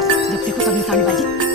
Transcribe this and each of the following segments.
जाओ जब देखो तब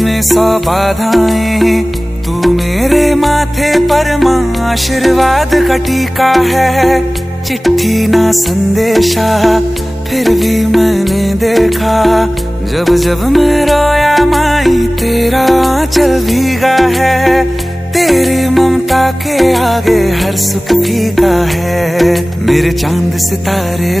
सौ बाधाएँ तू मेरे माथे पर माँ आशीर्वाद का टीका है। चिट्ठी ना संदेशा, फिर भी मैंने देखा। जब जब मैं रोया, माई तेरा आंचल भीगा है। तेरी ममता के आगे हर सुख फीका है। मेरे चाँद सितारे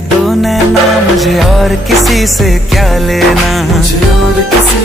दो नैना, मुझे और किसी से क्या लेना? मुझे और किसी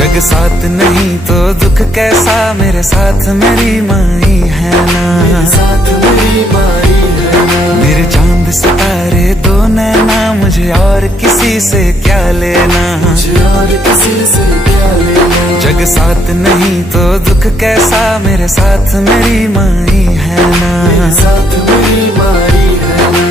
जग साथ नहीं तो दुख कैसा? मेरे साथ मेरी माई है ना। मेरे साथ मेरी माई है ना। मेरे चाँद सितारे दो नैना मुझे और किसी से क्या लेना? मुझे और किसी से क्या लेना? जग साथ नहीं तो दुख कैसा? मेरे साथ मेरी माई है ना। मेरे साथ मेरी माई है ना।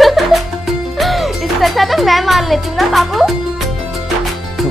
इससे अच्छा तो मैं मार लेती हूँ ना बाबू। तू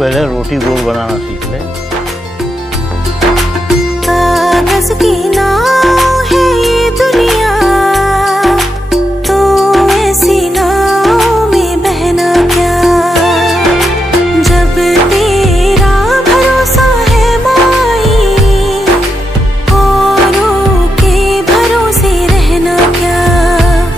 पहले रोटी गोल बनाना सीख ले।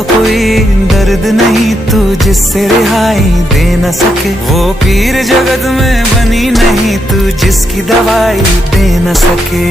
तो कोई दर्द नहीं तू जिससे रिहाई दे न सके। वो पीर जगत में बनी नहीं तू जिसकी दवाई दे न सके।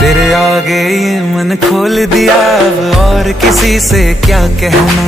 तेरे आगे ये मन खोल दिया और किसी से क्या कहना?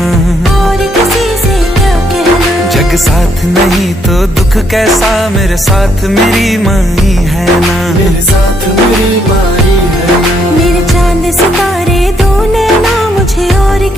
और किसी से क्या कहना? जग साथ नहीं तो दुख कैसा मेरे साथ मेरी माई है ना। मेरे साथ मेरी माई है ना। मेरे चाँद सितारे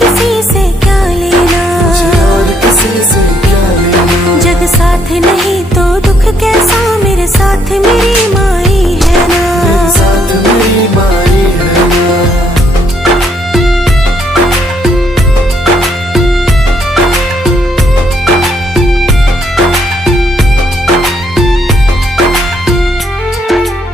किसी से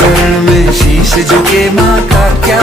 शरण में शीश झुके माँ का क्या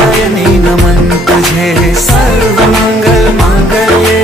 नमन तुझे सर्व मंगल मांगल्ये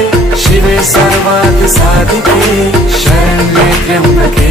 साधु के साधिके में त्र्यंबके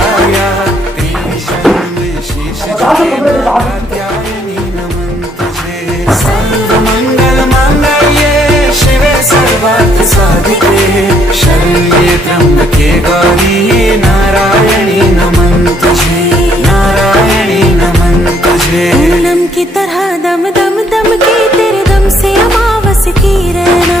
त्र्यंबके गौरी नारायणी नमन तुझे नारायणी नमन तुझे पूनम की तरह दम दम दम के तेरे दम से अमावस की रहना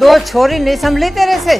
दो छोरी नहीं संभली तेरे से।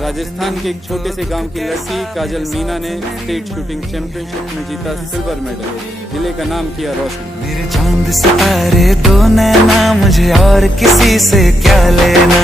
राजस्थान के एक छोटे से गाँव की लड़की काजल मीना ने स्टेट शूटिंग चैंपियनशिप में जीता सिल्वर मेडल। ज़िले का नाम किया रोशन। मेरे चाँद सितारे दो नैना मुझे और किसी से क्या लेना?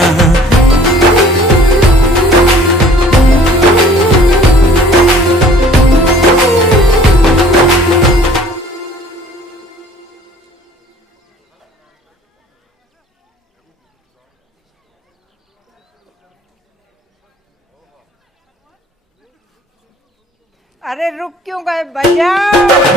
अरे रुक क्यों गए भैया?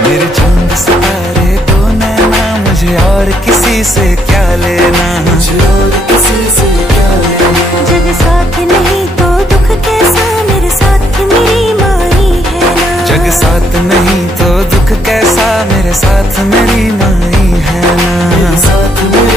मेरे चंद सारे दो नैना मुझे और किसी से क्या लेना? मुझे और किसी से क्या लेना? जब साथ नहीं तो दुख कैसा? मेरे साथ मेरी माई है ना? जग साथ नहीं तो दुख कैसा? मेरे साथ मेरी माई है ना? मेरे साथ मेरी